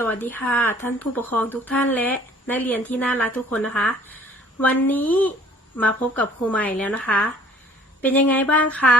สวัสดีค่ะ ท่านผู้ปกครองทุกท่านและนักเรียนที่น่ารักทุกคนนะคะ วันนี้มาพบกับครูใหม่แล้วนะคะ เป็นยังไงบ้างคะ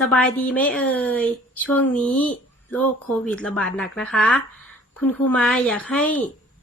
สบายดีไหมเอ่ยช่วงนี้โรคโควิดระบาดหนักนะคะ คุณครูม้อยากให้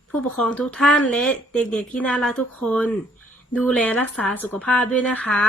ผู้ปกครองทุกท่านและเด็กๆที่น่ารักทุกคน ดูแลรักษาสุขภาพด้วยนะคะ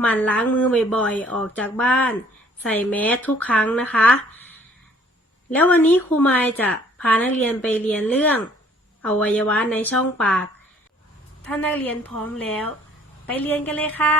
หมั่นล้างมือบ่อยๆ ออกจากบ้าน ใส่แมสทุกครั้งนะคะแล้ววันนี้ครูไมายจะานักเรียนไปเรียนเรื่อง อวัยวะในช่องปาก ถ้านักเรียนพร้อมแล้ว ไปเรียนกันเลยค่ะ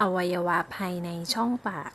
อวัยวะภายในช่องปาก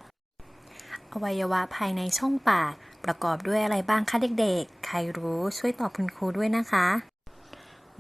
อวัยวะภายในช่องปาก ประกอบด้วยอะไรบ้างคะเด็กๆ ใครรู้ช่วยตอบคุณครูด้วยนะคะ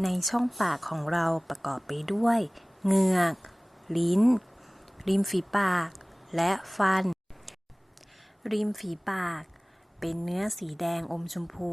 ในช่องปากของเราประกอบไปด้วยเหงือก ลิ้น ริมฝีปาก และฟัน ริมฝีปาก เป็นเนื้อสีแดงอมชมพู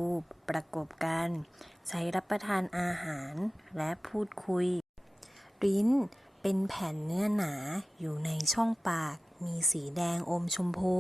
ประกบกัน ใช้รับประทานอาหารและพูดคุย ลิ้นเป็นแผ่นเนื้อหนาอยู่ในช่องปาก มีสีแดงอมชมพู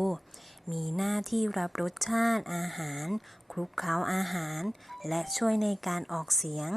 มีหน้าที่รับรสชาติอาหาร คลุกเคล้าอาหาร และช่วยในการออกเสียง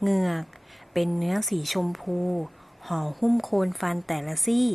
เหงือก เป็นเนื้อสีชมพูห่อหุ้มโคนฟันแต่ละซี่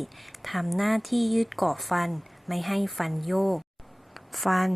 ทำหน้าที่ยืดเกาะฟันไม่ให้ฟันโยก ฟัน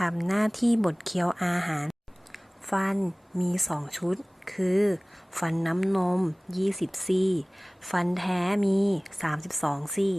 ทำหน้าที่บดเคี้ยวอาหาร ฟันมีสองชุด คือ ฟันน้ำนม 20 ซี่ ฟันแท้มี 32 ซี่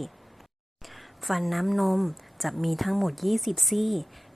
ฟันน้ำนมจะมีทั้งหมด 20 ซี่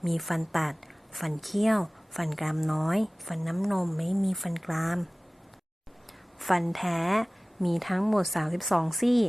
มีฟันตัด ฟันเคี้ยว ฟันกรามน้อย ฟันน้ำนมไม่มีฟันกราม ฟันแท้มีทั้งหมด 32 ซี่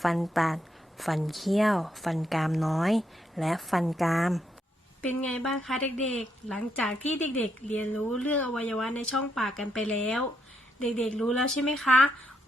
ฟันตัด ฟันเคี้ยว ฟันกรามน้อย และฟันกราม เป็นไงบ้างคะเด็กๆ หลังจากที่เด็กๆ เรียนรู้เรื่องอวัยวะในช่องปากกันไปแล้ว เด็กๆ รู้แล้วใช่ไหมคะ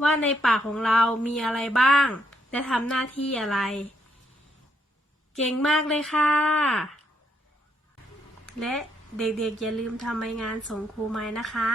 ว่าในปากของเรามีอะไรบ้าง และทำหน้าที่อะไร เก่งมากเลยค่ะ และเด็กๆ อย่าลืมทำใบงานส่งครูไม้นะคะ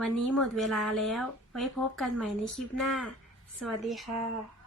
วันนี้หมดเวลาแล้ว ไว้พบกันใหม่ในคลิปหน้า สวัสดีค่ะ